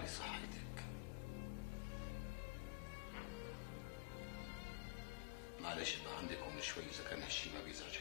على صحتك. معلش بقى عندك أم شوي إذا كان هالشي ما بيزعجك.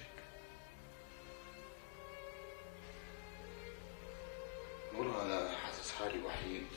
والله أنا حاسس حالي وحيد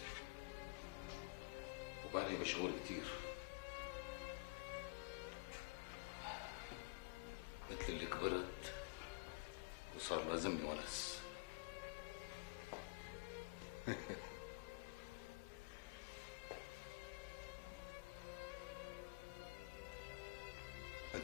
وبالي مشغول كتير.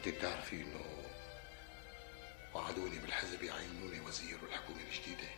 انت بتعرفي انه وعدوني بالحزب يعينوني وزير الحكومة الجديدة.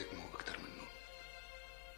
بصدق مو أكتر منه.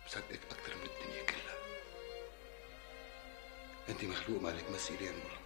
بصدق أكتر من الدنيا كلها. أنت مخلوق مالك يا نورا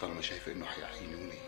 طالما شايفة إنه حيعينوني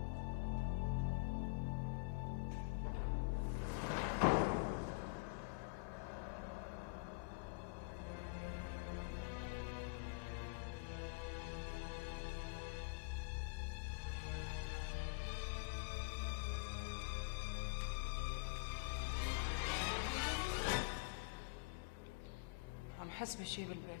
حس بشي بالبيت.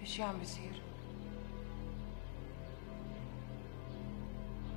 في شي عم بيصير.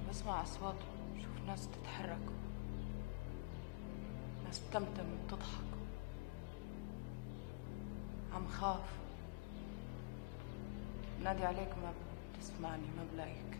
بسمع أصوات شوف ناس تتحرك. ناس بتمتم وبتضحك عم خاف. نادي عليك ما بتسمعني ما بلاقيك.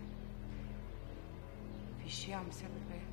في شي عم بيصير بالبيت.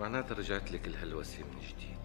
معناتها رجعت لك الهلوسة من جديد.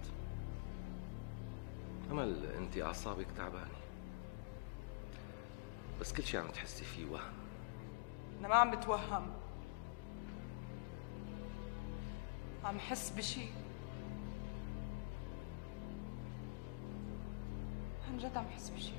أمل أنت أعصابك تعبانة. بس كل شيء عم تحسي فيه وهم. أنا ما عم بتوهم. عم حس بشيء عن جد عم حس بشيء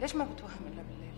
ليش ما بتوهم إلا بالليل؟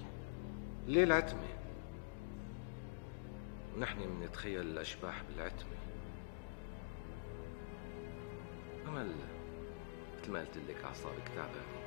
الليل عتمة ونحن بنتخيل الأشباح بالعتمة أمل مثل ما قلت لك أعصابك تعبانة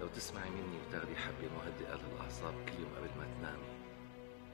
لو تسمعي مني وتاخدي حبة مهدئة للأعصاب كل يوم قبل ما تنامي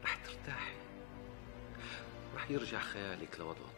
رح ترتاحي. رح يرجع خيالك لوضعه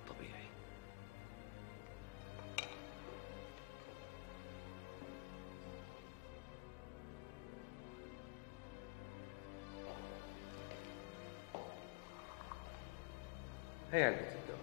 هي علبة الدواء.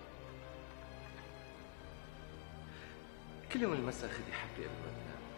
كل يوم المساء خدي حبة قبل ما تنامي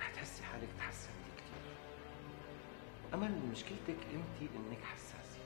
رح تحسي حالك تحسنتي كثير أمل مشكلتك أنت إنك حساسة.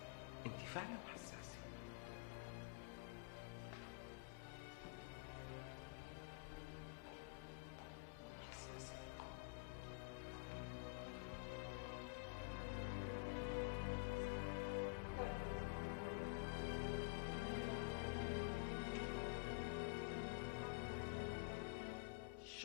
أنت فعلا حساسة.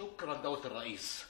شكرا دولة الرئيس.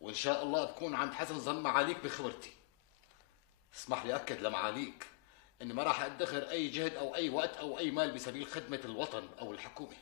وإن شاء الله تكون عند حسن ظن معاليك بخبرتي. اسمح لي أكد لمعاليك إني ما راح أدخر أي جهد أو أي وقت أو أي مال بسبيل خدمة الوطن أو الحكومة.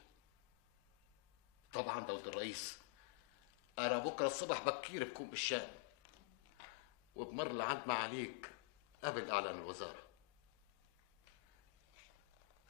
طبعا دولة الرئيس أنا بكرة الصبح بكير بكون بالشام وبمر لعند معاليك قبل إعلان الوزارة.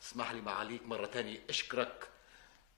اسمح لي معاليك مرة تانية أشكرك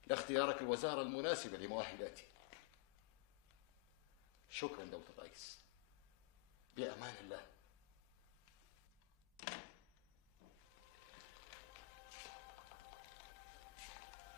لاختيارك الوزارة المناسبة لمؤهلاتي. شكرا دولة الرئيس بأمان الله.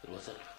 الوزارة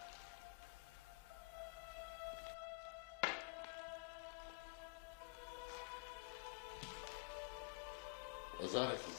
وزارة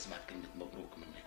إذا بسمع كلمة مبروك منك.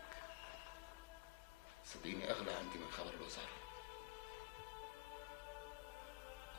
صدقيني أغلى عندي من خبر الوزارة.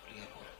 وريال ورا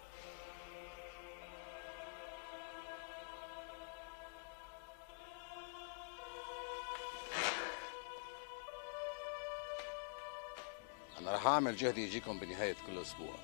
أنا رح أعمل جهدي يجيكم بنهاية كل أسبوع.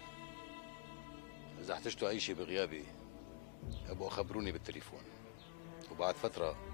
إذا احتجتوا أي شيء بغيابي ابقوا خبروني بالتليفون. وبعد فترة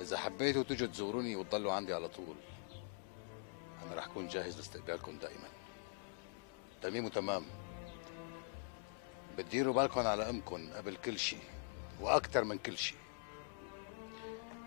إذا حبيتوا تجوا تزوروني وتضلوا عندي على طول. أنا رح كون جاهز لاستقبالكم دائما. تميم وتمام. بتديروا بالكم على أمكم قبل كل شيء وأكثر من كل شيء.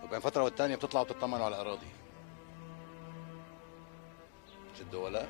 وبين فترة والتانية بتطلعوا تطمنوا على الأراضي جد ولا؟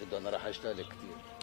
جد أنا راح اشتغل كثير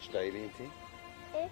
حتشتغلي انت؟ إيه؟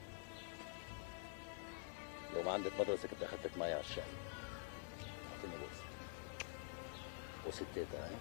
لو ما عندك مدرسة كنت أخذتك معي على الشام أعطيني بوس وستيتها هي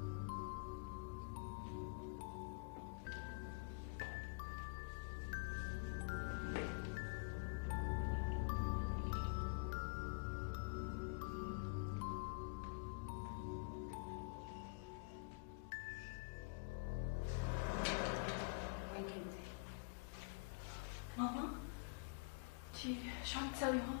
انتي شو عم تساوي هون؟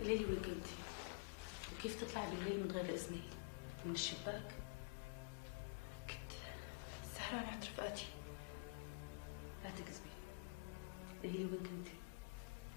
قولي لي وين كنتي؟ وكيف تطلعي بالليل من غير اذني؟ من الشباك؟ كنت سهرانة عند رفقاتي لا تكذبي قولي لي وين كنتي؟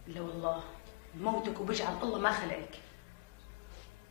لا والله موتك وبجعل الله ما خلقك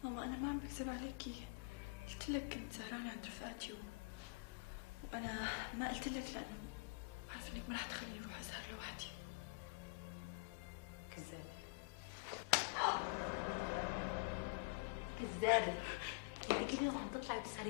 ماما أنا ما عم بكذب عليكي قلت لك كنت سهرانة عند رفقاتي و... وأنا ما قلت لك لأنه بعرف إنك ما رح تخليني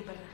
عم تطلعي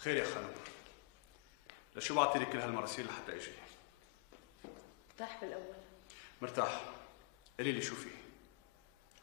خير يا خانم. لشو بعتي لي كل هالمراسيل لحتى أجي؟ ارتاح بالأول. مرتاح. قولي لي شو في؟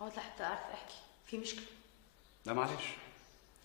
اقعد لحتى أعرف أحكي. في مشكلة؟ لا معلش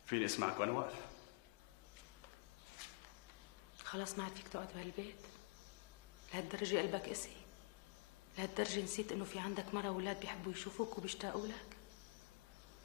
فيني أسمعك وأنا واقف. خلاص ما عاد فيك تقعد بهالبيت. لهالدرجه قلبك قسي. لهالدرجه نسيت إنه في عندك مرة واولاد بيحبوا يشوفوك وبيشتاقوا لك.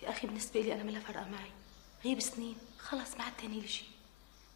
يا أخي بالنسبة لي أنا ما لها فرقة معي. غيب سنين. خلص ما عاد تاني لي شيء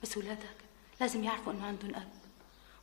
بس اولادك لازم يعرفوا إنه عندهم أب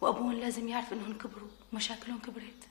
وأبوهم لازم يعرف إنهم كبروا ومشاكلهم كبرت.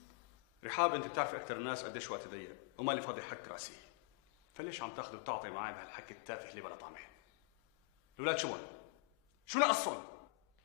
رحاب أنت بتعرفي أكثر الناس قديش وقت ضيق وما لي فاضي حك رأسي. فليش عم تأخذ وتعطي معي بهالحكي التافه اللي بلا طعمة؟ الأولاد شو هون؟ شو نقصهم؟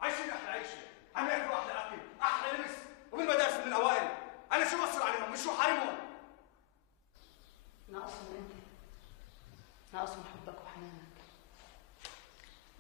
عايشين أحلى عيشة. عم ياكلوا أحلى أكل أحلى لبس وبالمدارس من الأوائل. أنا شو مقصر عليهم؟ مش شو حارمهم؟ ناقصهم أنت. ناقصهم حبك.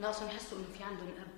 ناقصهم يحسوا إنه في عندهم أب.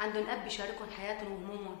عندهم أب بيشاركهم حياتهم وهمومهم.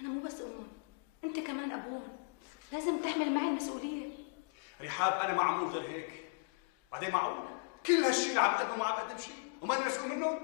أنا مو بس أمهم أنت كمان أبوهم. لازم تحمل معي المسؤولية. رحاب أنا ما عمول غير هيك. بعدين معقول؟ كل هالشيء اللي عم بقدمه ما عم بقدم شيء وما أنا مسؤول منه؟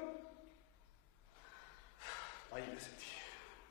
طيب يا ستي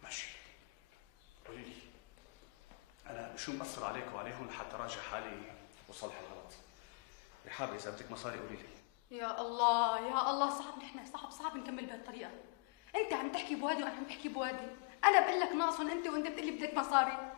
ماشي. قولي لي أنا شو مقصر عليك وعليهم لحتى راجع حالي وصلح الغلط؟ رحاب إذا بدك مصاري قولي لي. يا الله يا الله صعب نحن صعب صعب نكمل بهالطريقة. أنت عم تحكي بوادي وأنا عم بحكي بوادي. أنا بقول لك ناقصهم أنت وأنت بتقلي بدك مصاري.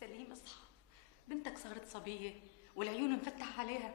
سليم اصحى بنتك صارت صبية والعيون مفتح عليها.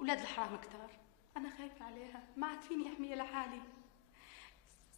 أولاد الحرام كتار أنا خايفة عليها. ما عاد فيني احميها لحالي.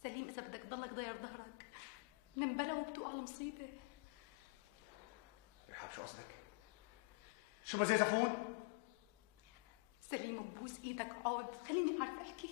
سليم إذا بدك تضلك ضير ظهرك. من بلا وبتوقع المصيبة. رحاب شو قصدك؟ شو ما زي زفون؟ سليم ببوس إيدك عود خليني أعرف أحكي.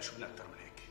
شو بدنا أكثر من هيك.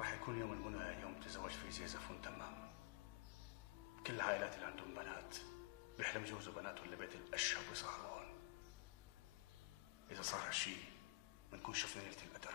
رح يكون يوم المنى يوم تزوج فيه زي زفون تمام. كل العائلات اللي عندهم بنات بيحلم يجوزوا بناتهم لبيت الاشهب ويسهروا هون إذا صار هالشي بنكون شفنا ليلة القدر.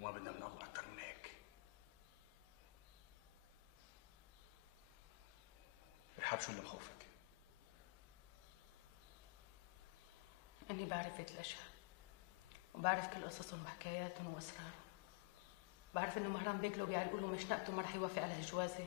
وما بدنا من الله أكثر من هيك. رحاب شو اللي مخوفك؟ إني بعرف بيت الأشهر. وبعرف كل قصصهم وحكاياتهم وأسرارهم. بعرف إنه مهران بيك لو بيعلقوا له مشنقته ما رح يوافق على هالجوازة.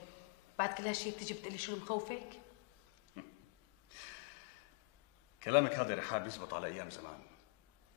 بعد كل هالشيء بتيجي بتقلي شو مخوفك؟ كلامك هذا رحاب يزبط على أيام زمان.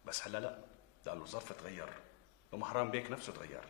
بس هلا لا لأنه الظرف تغير ومهران بيك نفسه تغير.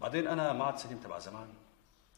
بعدين أنا ما عاد سليم تبع زمان.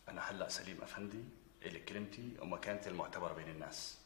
أنا هلا سليم أفندي إلي كلمتي ومكانتي المعتبرة بين الناس.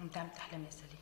أنت عم تحلم يا سليم.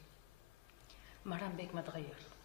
مهران بيك ما تغير.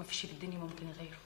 ما في شيء بالدنيا ممكن يغيره.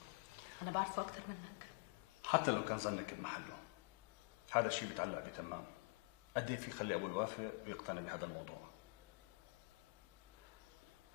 أنا بعرفه أكثر منك. حتى لو كان ظنك بمحله هذا الشيء بيتعلق بتمام. قد إيه في خلي أبو الوافق ويقتنع بهذا الموضوع؟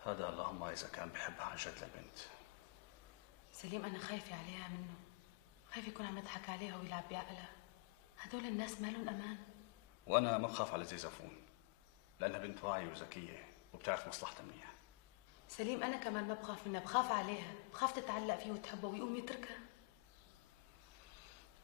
هذا اللهم إذا كان بحبها عن جد للبنت سليم أنا خايفة عليها منه. خايفة يكون عم يضحك عليها ويلعب بعقلها. هدول الناس ما لهم أمان. وأنا ما بخاف على زيزفون لأنها بنت واعية وذكية وبتعرف مصلحتها منيح سليم أنا كمان ما بخاف منها بخاف عليها بخاف تتعلق فيه وتحبه ويقوم يتركها.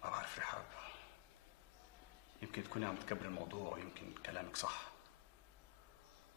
ما بعرف رحاب. يمكن تكوني عم تكبر الموضوع ويمكن كلامك صح.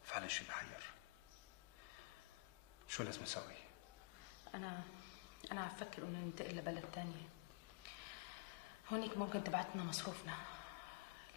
فعلا شيء بحير. شو لازم نسوي؟ أنا أنا عم فكر إنه ننتقل لبلد تانية. هونيك ممكن تبعتنا مصروفنا.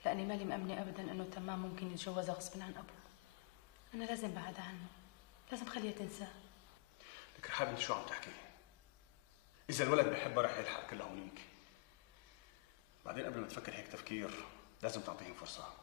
لأني مالي مأمنة ابدا إنه تمام ممكن يتجوزها غصب عن أبوه. أنا لازم بعدها عنه. لازم خليها تنساه لك رحاب انت شو عم تحكي؟ إذا الولد بحبها رح يلحق كلها هونيك بعدين قبل ما تفكر هيك تفكير لازم تعطيهم فرصة.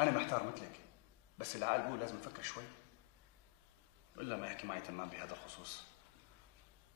أنا محتار مثلك بس العقل بقول لازم نفكر شوي. إلا ما يحكي معي تمام بهذا الخصوص.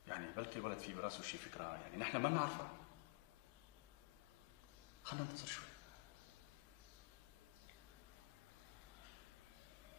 يعني بلكي الولد في براسه شي فكرة يعني نحن ما بنعرفها خلينا ننتظر شوي.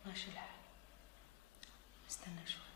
ماشي الحال. استنى شوي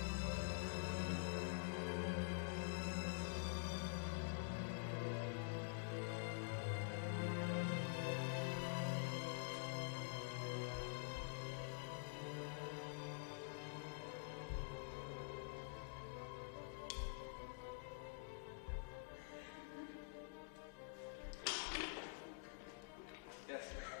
يا سلام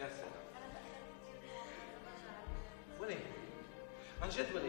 يا سلام ولا عن جد ولا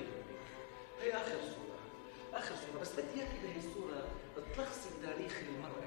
هي اخر صورة اخر صورة بس بدي اياك بهي الصورة تلخصي تاريخ المرأة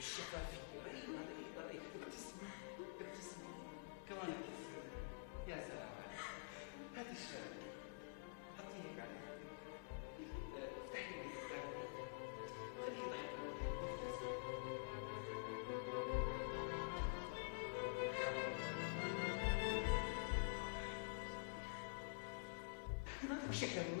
مش يكلمنيك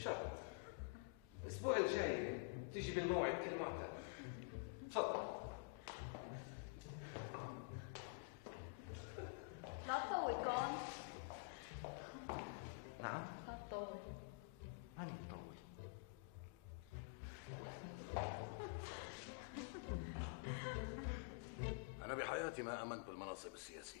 أنا بحياتي ما آمنت بالمناصب السياسية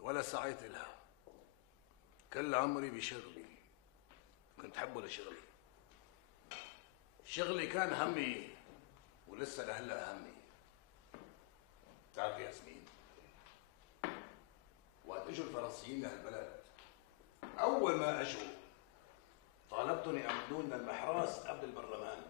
ولا سعيت لها. كل عمري بشغلي كنت حبه لشغلي. شغلي كان همي ولسه لهلأ همي. بتعرف يا ياسمين وقت اجوا الفرنسيين لهالبلد أول ما اجوا طالبتهم يعملوا لنا المحراس قبل البرلمان.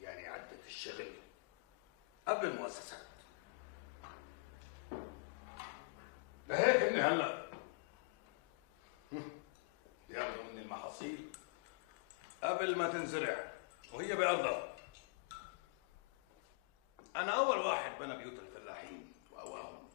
يعني عدة الشغل. قبل المؤسسات لهيك اني هلا ياخذوا مني المحاصيل قبل ما تنزرع وهي بأرضها أنا أول واحد بنى بيوت الفلاحين وأواهم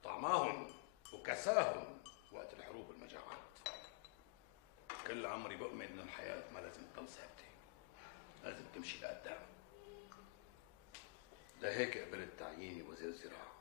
وطعماهم وكساهم وقت الحروب والمجاعات. كل عمري بؤمن إن الحياة ما لازم تضل ثابتة لازم تمشي لقدام. لهيك قبلت تعييني وزير الزراعة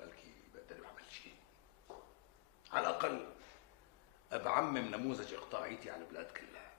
بلكي بقدر بعمل شيء. على الأقل بعمم نموذج إقطاعيتي على البلاد كلها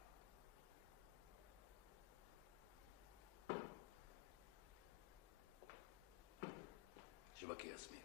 شو بك يا ياسمين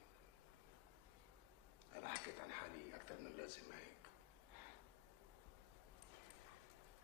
أنا حكيت عن حالي أكثر من اللازم هيك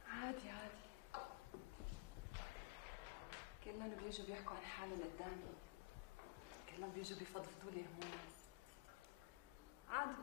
عادي عادي كلهم بيجوا بيحكوا عن حالهم قدامي كلهم بيجوا بيفضفضوا لي هموم عادي.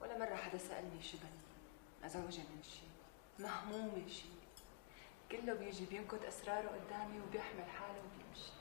ولا مرة حدا سألني شو بدي. مزوجة من شي. مهمومة شي. كله بيجي بينكت أسراره قدامي وبيحمل حاله وبيمشي.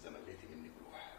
إذا مليتي مني بروح.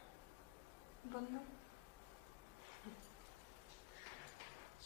ضلوا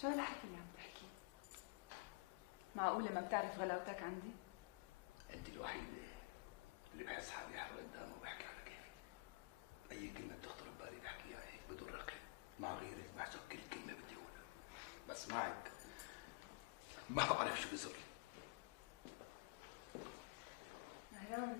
شو هالحكي؟ معقولة ما بتعرف غلاوتك عندي؟ أنت الوحيدة اللي بحس حالي حر قدامه وبحكي على كيفي. أي كلمة بتخطر ببالي بحكيها هيك بدون رقي مع غيرك بحسب كل كلمة بدي أقولها. بس معك. ما بعرف شو بيصير مهران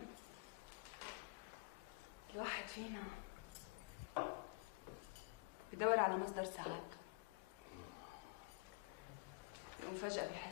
الواحد فينا بدور على مصدر سعادته. يقوم فجأة بحس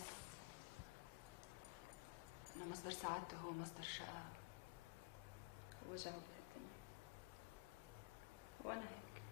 مصدر سعادته هو مصدر شقاء. ووجعه بهالدنيا وأنا هيك.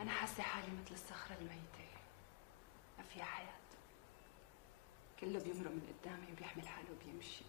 أنا حاسة حالي مثل الصخرة الميتة. ما فيها حياة. كله بيمرق من قدامي وبيحمل حاله وبيمشي.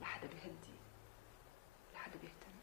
لا حدا بيهدي لا حدا بيهتم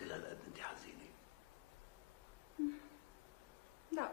كل هالقد أنت حزينة لا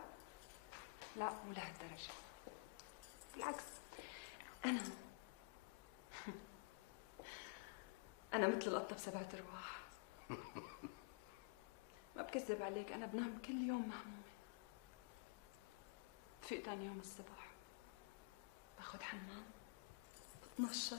لا مو لهالدرجة. بالعكس. أنا أنا مثل القطة بسبعة أرواح. ما بكذب عليك أنا بنام كل يوم مهمومة. بفيق تاني يوم الصبح باخد حمام بتنشط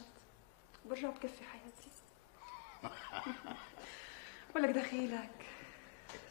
برجع بكفي حياتي. ولك دخيلك.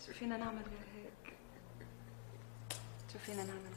شو فينا نعمل غير هيك؟ شو فينا نعمل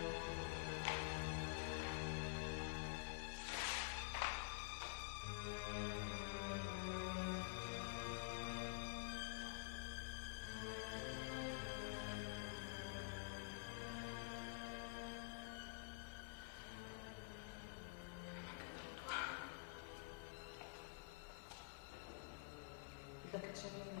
بدك تجنني.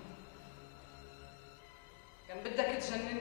كان بدك تجنني؟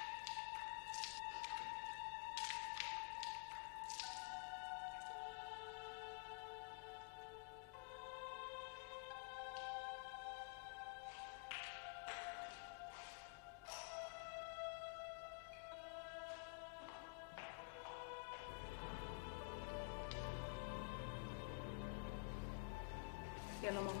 يلا ماما.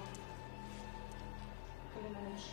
خلينا نمشي.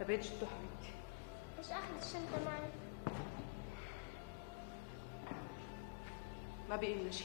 لبيت جدو حبيبتي. مش اخذ الشنطة معي ما بقي لنا شي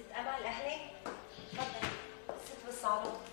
ست امل أهلي تفضل ست بالصالون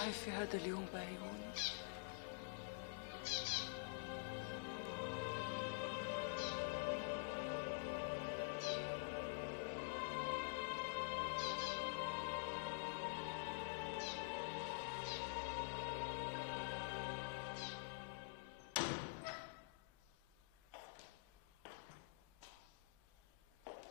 شايفة هذا اليوم بعيوني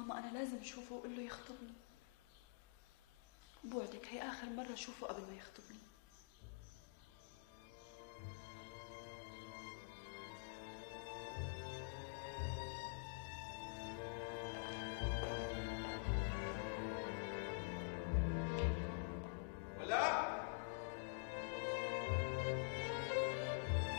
ماما أنا لازم أشوفه وأقول له يخطبني. بوعدك هي آخر مرة أشوفه قبل ما يخطبني.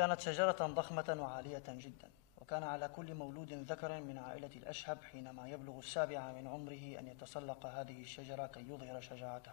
كانت شجرة ضخمة وعالية جدا وكان على كل مولود ذكر من عائلة الأشهب حينما يبلغ السابعة من عمره أن يتسلق هذه الشجرة كي يظهر شجاعته.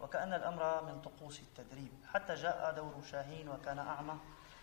وكأن الأمر من طقوس التدريب. حتى جاء دور شاهين وكان أعمى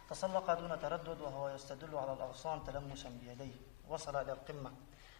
تسلق دون تردد وهو يستدل على الأغصان تلمسا بيديه. وصل إلى القمة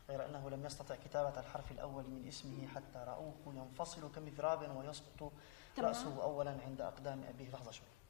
غير أنه لم يستطع كتابة الحرف الأول من اسمه حتى رأوه ينفصل كمذراب ويسقط. رأسه أولا عند أقدام أبيه. لحظة شوي.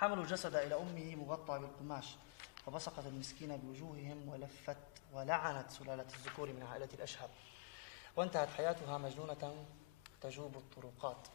حملوا الجسد إلى أمه مغطى بالقماش فبصقت المسكينة بوجوههم ولفت ولعنت سلالة الذكور من عائلة الأشهب وانتهت حياتها مجنونة تجوب الطرقات.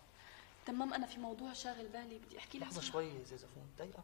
تمام أنا في موضوع شاغل بالي بدي أحكي لك لحظة. شوي زي زفون دقيقة.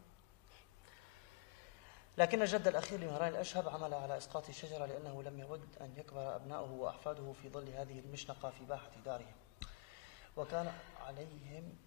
لكن الجد الأخير لمهران الأشهب عمل على إسقاط الشجرة لأنه لم يود أن يكبر أبناؤه وأحفاده في ظل هذه المشنقة في باحة دارهم. وكان عليهم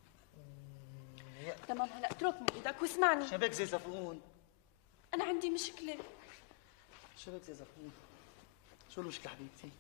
مم، ي- تمام هلا اتركني. إيدك واسمعني. شبك زي زفون؟ أنا عندي مشكلة. شبك زي زفون؟ شو المشكلة حبيبتي؟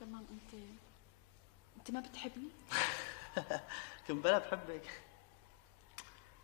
تمام أنت أنت ما بتحبني؟ كنت بلا بحبك.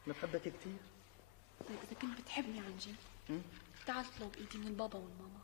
أنا بحبك كثير طيب إذا كنت بتحبني عن جد. تعال اطلب إيدي من البابا والماما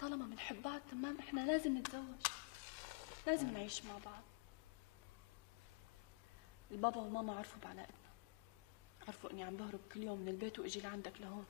طالما بنحب بعض تمام إحنا لازم نتزوج. لازم نعيش مع بعض. البابا والماما عرفوا بعلاقتنا. عرفوا إني عم بهرب كل يوم من البيت وإجي لعندك لهون.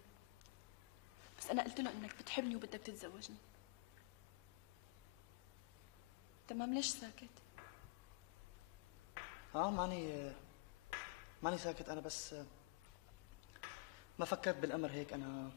بس أنا قلت له إنك بتحبني وبدك تتزوجني. تمام ليش ساكت؟ آه ماني ماني ساكت. أنا بس ما فكرت بالأمر هيك. أنا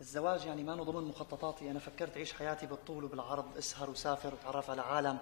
الزواج يعني ما ضمن مخططاتي. أنا فكرت أعيش حياتي بالطول وبالعرض أسهر وسافر وأتعرف على عالم.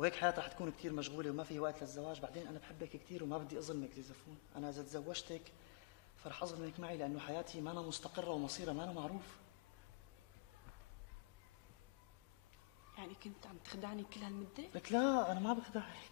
وهيك حياتي رح تكون كثير مشغولة وما في وقت للزواج. بعدين أنا بحبك كثير وما بدي أظلمك زفون أنا إذا تزوجتك فرح أظلمك معي لأنه حياتي ما أنا مستقرة ومصيرها ما أنا معروف. يعني كنت عم تخدعني كل هالمدة؟ لك لا أنا ما بخدعك.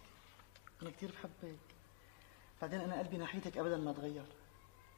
أنا كثير بحبك. بعدين أنا قلبي ناحيتك ابدا ما تغير.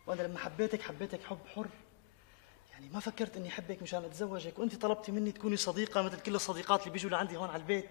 وأنا لما حبيتك حبيتك حب حر. يعني ما فكرت إني أحبك مشان أتزوجك وأنت طلبتي مني تكوني صديقة مثل كل الصديقات اللي بيجوا لعندي هون على البيت.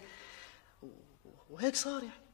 وهيك صار يعني.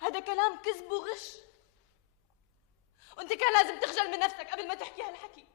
هذا كلام كذب وغش. وانت كان لازم تخجل من نفسك قبل ما تحكي هالحكي.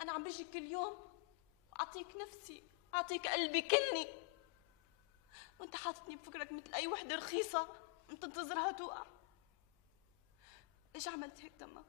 أنا عم بجي كل يوم أعطيك نفسي أعطيك قلبي كني. وانت حاططني بفكرك مثل أي وحدة رخيصة انت تنتظرها توقع. ليش عملت هيك تمام؟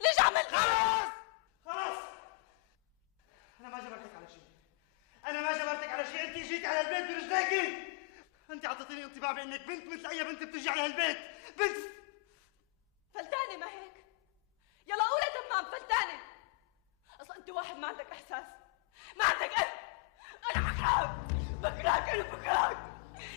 ليش عملت؟ خلاص خلاص أنا ما جبرتك على شيء. أنا ما جبرتك على شيء أنت جيت على البيت برجليكي أنت اعطيتيني انطباع بأنك بنت مثل أي بنت بتجي على هالبيت بنت. فلتانة ما هيك؟ يلا قولي تمام فلتانة. أصلا أنت واحد ما عندك إحساس. ما عندك قلب أنا بكرهك. بكرهك أنا بكرهك.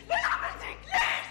ليش عملت هيك ليش؟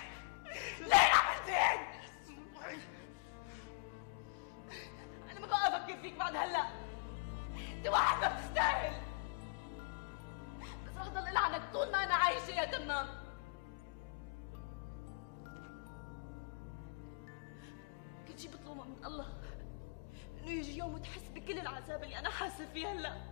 أنا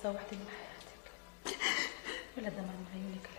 لحظة واحدة من حياتك ولا دمع من عيونك.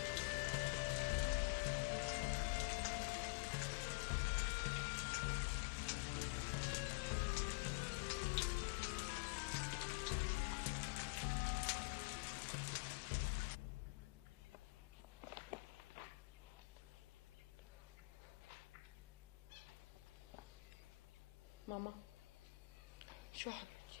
شو حبيبتي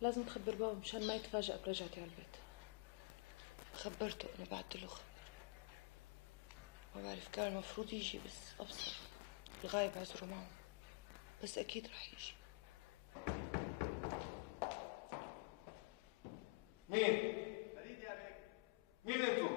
لازم تخبر بابا مشان ما يتفاجئ برجعتي على البيت. خبرته أنا بعت له خبر. ما بعرف كان المفروض يجي بس أبصر. الغايب عذره معه. بس أكيد رح يجي. مين؟ فريد يا بيك. مين أنتو؟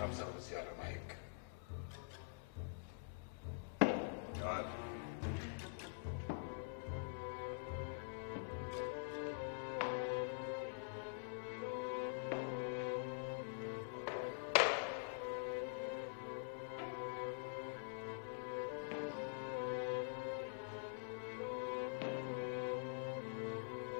سبب الزياره ما هيك تعال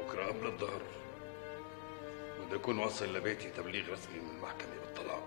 بكرة قبل الظهر. بدي اكون واصل لبيتي تبليغ رسمي من المحكمة بالطلاق.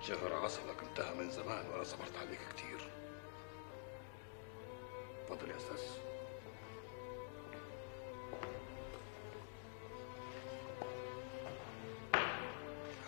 شهر عسلك انتهى من زمان وأنا صبرت عليك كتير. تفضل يا أستاذ.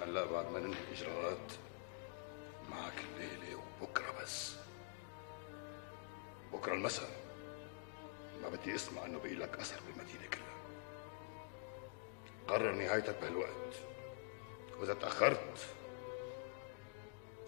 هلا بعد ما ننهي الإجراءات معك الليلة وبكرة بس. بكرة المساء. ما بدي أسمع إنه بقي لك أثر بالمدينة كلها. قرر نهايتك بهالوقت وإذا تأخرت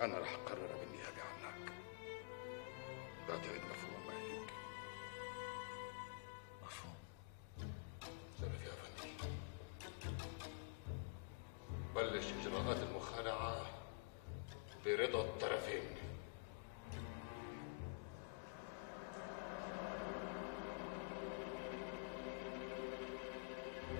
أنا رح أقرر بالنيابه عنك. بعتقد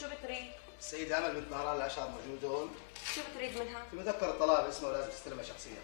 شو بتريد؟ السيدة أمل بنت مهران الأشعر موجود هون. شو بتريد منها؟ في مذكرة طلب اسمه لازم تستلمها شخصيا؟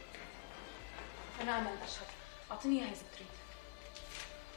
أنا أمل اشهد أعطيني إياها إذا بتريد.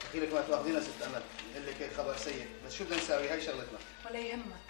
دخيلك ما تواخذينا ست أمل. بنقول لك هيك خبر سيء. بس شو بدنا نساوي؟ هي شغلتنا. ولا يهمك.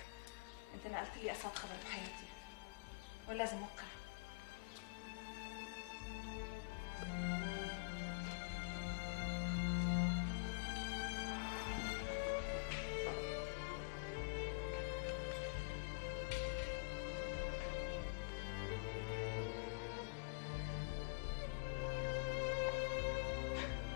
أنت نقلت لي أسعد خبر بحياتي. ولازم أوقع.